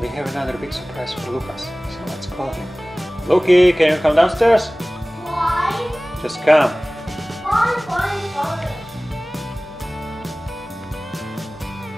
we have another big surprise for Lucas. So let's call him. Luki, can you come downstairs? Why? Just come. Fine, fine, fine.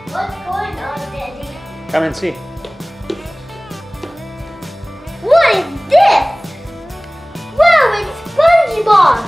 What's going on, Daddy? Come and see. What is this? Wow, it's SpongeBob!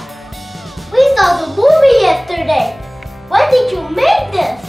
We saw the movie yesterday. Why did you make this?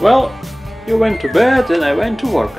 Well, you went to bed and I went to work.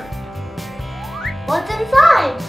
What's inside?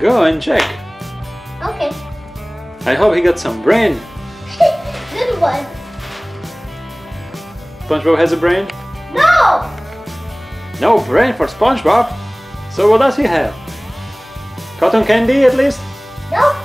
Go and check. Okay. I hope he got some brain. Good one. SpongeBob has a brain? No! No brain for SpongeBob. So what does he have? Cotton candy at least? Nope,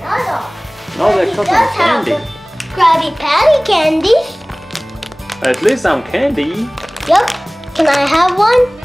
not at all. No, the cotton does candy. Krabby Patty candy. At least some candy. Yep. Can I have one?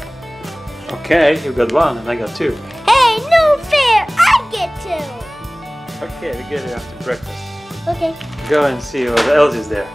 Okay, you got one and I got two. Hey, no fair! I get two! Okay, we get it after breakfast. Okay. Go and see what else is there.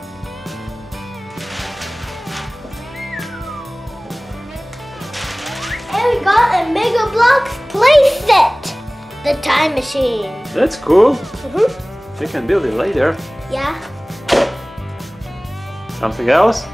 And we got a Mega Bloks play set. The time machine. That's cool. Mm-hmm. We can build it later. Yeah. Something else?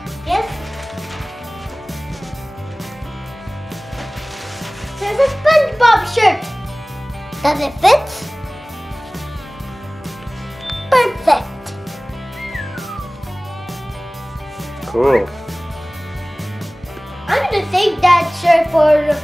There's a SpongeBob shirt. Does it fit? Perfect. Cool. I'm gonna save that shirt for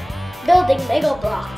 building Mega Bloks.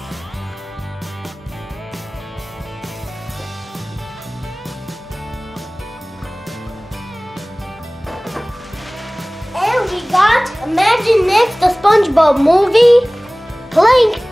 And we got Imaginext the SpongeBob movie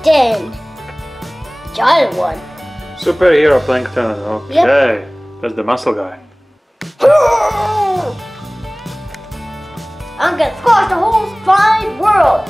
Plankton. Giant one. Superhero Plankton. Okay. That's the muscle guy. I'm gonna squash the whole wide world.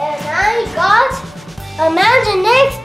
And I got Imaginext,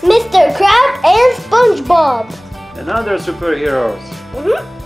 Mr. Crab, and SpongeBob. Another superheroes. hmm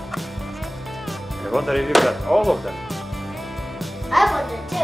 I wonder if you got all of them. I wanted too.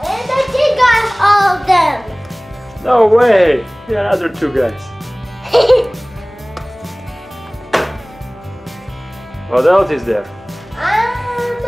And I did got all of them. No way! The other two guys. What else is there? um,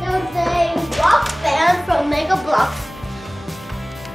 there's a rock band from Mega Bloks.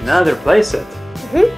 Another playset. hmm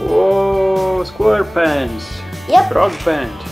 Whoa, SquarePants. Yep. Rock band.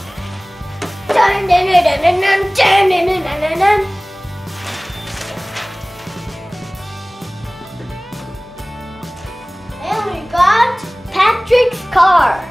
And we got Patrick's car.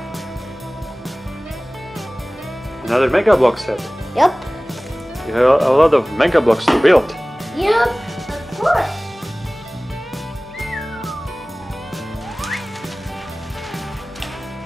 Another Mega Block set. Yep. You have a lot of Mega Bloks to build. Yep, of course.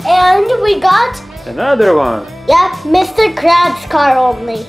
And we got Another one. yep, Mr. Krabs' car only.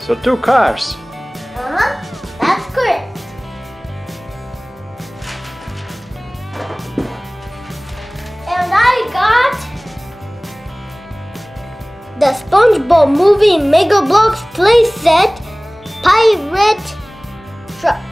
So two cars. Uh-huh, that's correct. And I got the SpongeBob movie Mega Bloks playset pirate truck.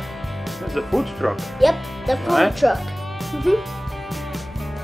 That's a food truck. Yep, the food Right. truck. Mhm.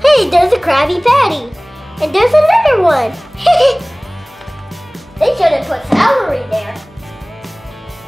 Hey, there's a Krabby Patty. And there's another one. they should have put celery there.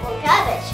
Or cabbage.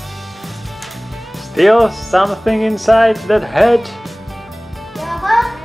Still something inside that head, Uh-huh.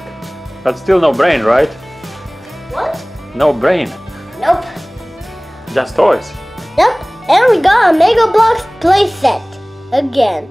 but still no brain, right? What? No brain. Nope. Just toys. Nope. And we got a Mega Bloks playset. Again.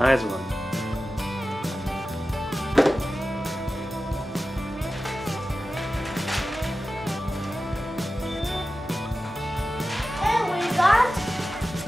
Nice one.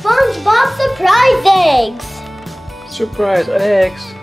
SpongeBob surprise eggs. Surprise eggs?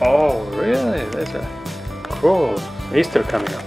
Oh, really? That's a cool Easter coming up.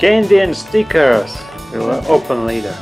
Candy and stickers. We'll open later.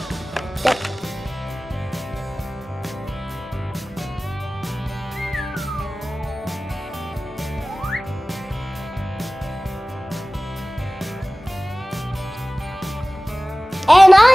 And I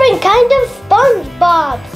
different kind of SpongeBobs.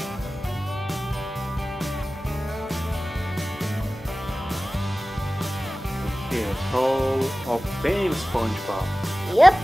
Here's Hall of Fame SpongeBob. Yep,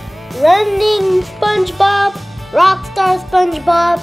running SpongeBob, Rockstar SpongeBob.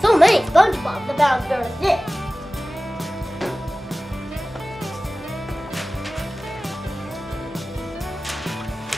So many SpongeBobs about there's this.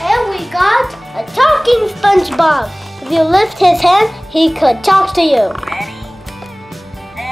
And we got a talking SpongeBob. If you lift his hand, he could talk to you. Ready,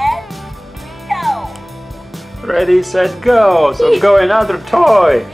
set, go! Ready, set, go. So go another toy!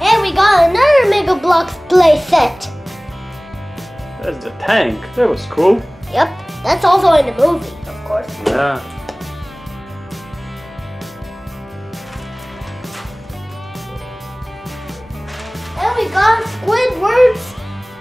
and we got another Mega Bloks play set. That's the tank. That was cool. Yep, that's also in the movie, of course. Yeah.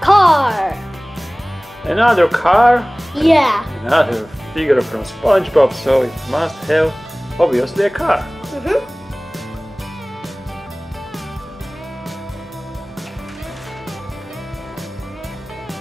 Car. Another car. Yeah. Another figure from SpongeBob, so it must have obviously a car. Mm-hmm.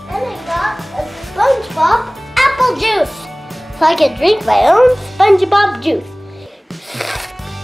And I got a SpongeBob apple juice. So I can drink my own SpongeBob juice.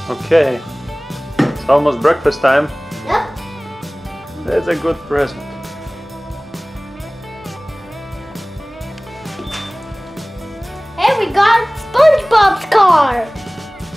Okay. It's almost breakfast time. Yep. That's a good present.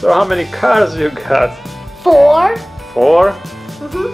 So how many cars you got? Four. Four? Mm-hmm.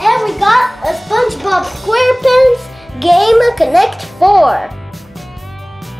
And we got a SpongeBob SquarePants Game Connect 4.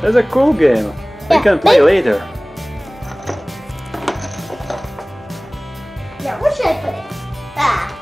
That's a cool game. We Yeah, can play later. Now, where should I put it? Ah.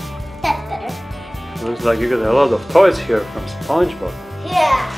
Looks like you got a lot of toys here from SpongeBob. Yeah.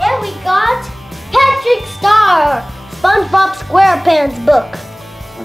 And we got Patrick Star, SpongeBob SquarePants book.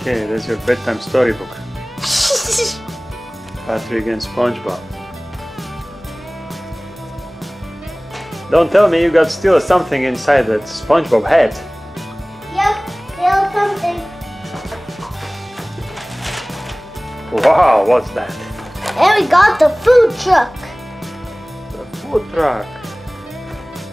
Okay, that's your bedtime storybook. Patrick and SpongeBob. Don't tell me you got still something inside that SpongeBob hat. Wow, what's that? And we got the food truck, The food truck.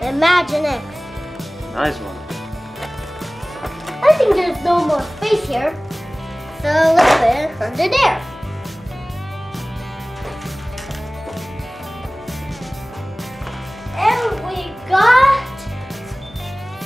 Imagine Imaginext. Nice one. I think there's no more space here, so let's put it under there. And we got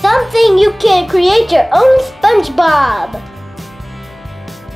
something you can create your own SpongeBob.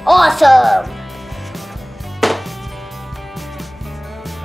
Awesome!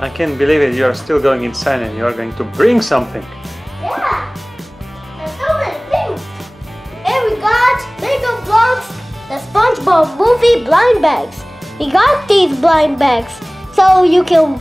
I can't believe it. You are still going inside and you are going to bring something. Yeah, there's so many things. And we got Mega Bloks, the SpongeBob movie blind bags. We got these blind bags so you can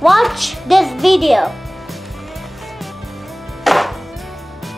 watch this video.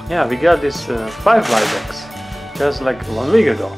Yeah, we got this uh, five bags just like one week ago.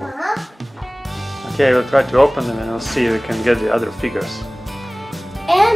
Uh-huh. Okay, we'll try to open them and we'll see if we can get the other figures.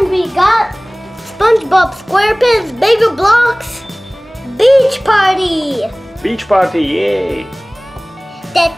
And we got SpongeBob SquarePants Mega Bloks Beach Party. Beach party, yay! Hey,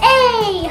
hey.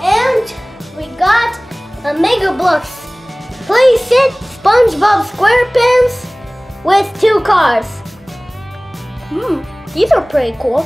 And we got a Mega Bloks Play Set SpongeBob SquarePants with two cars. Hmm, these are pretty cool.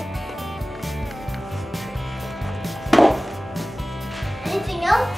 Anything else?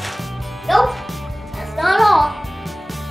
Nope, that's not all.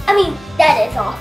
I mean, that is all.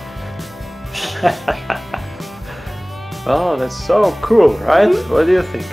oh, that's so cool, right? Mm-hmm. What do you think?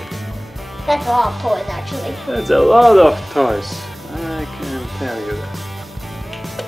That's a lot of toys, actually. That's a lot of toys. I can tell you that.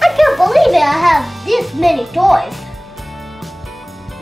I can't believe it. I have this many toys.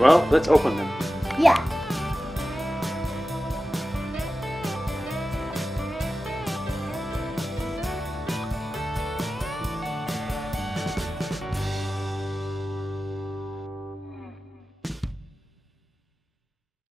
Well, let's open them. Yeah.